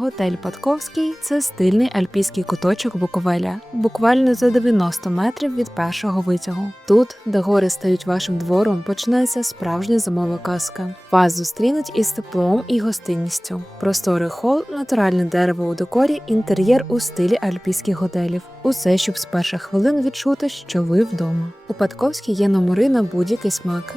Готель Падковський це стильний альпійський куточок Буковеля, буквально за 90 метрів від першого витягу. Тут, де гори стають вашим двором, починається справжня зимова казка. Вас зустрінуть із теплом і гостинністю. Просторий хол, натуральне дерево у декорі, інтер'єр у стилі альпійських готелів. Усе, щоб з перших хвилин відчути, що ви вдома. У Падковській є номери на будь-який смак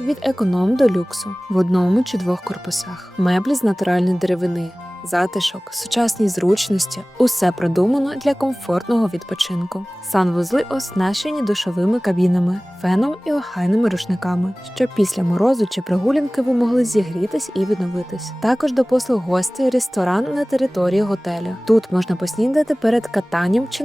від економ до люксу в одному чи двох корпусах, меблі з натуральної деревини. Затишок, сучасні зручності усе продумано для комфортного відпочинку. Санвузли оснащені душовими кабінами, феном і охайними рушниками, щоб після морозу чи прогулянки ви могли зігрітись і відновитись. Також до послуг гостей ресторан на території готелю. Тут можна поснідати перед катанням чи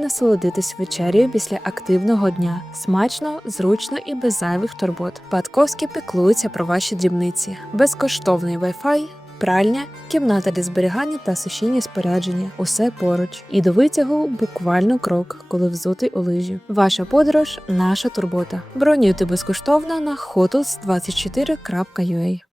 насолодитись вечерею після активного дня. Смачно, зручно і без зайвих турбот. Падковський піклується про ваші дрібниці, безкоштовний Wi-Fi, Пральня, кімната для зберігання та сушіння спорядження усе поруч. І до витягу буквально крок, коли взутий у лижі. Ваша подорож наша турбота. Бронюйте безкоштовно на hotels24.ua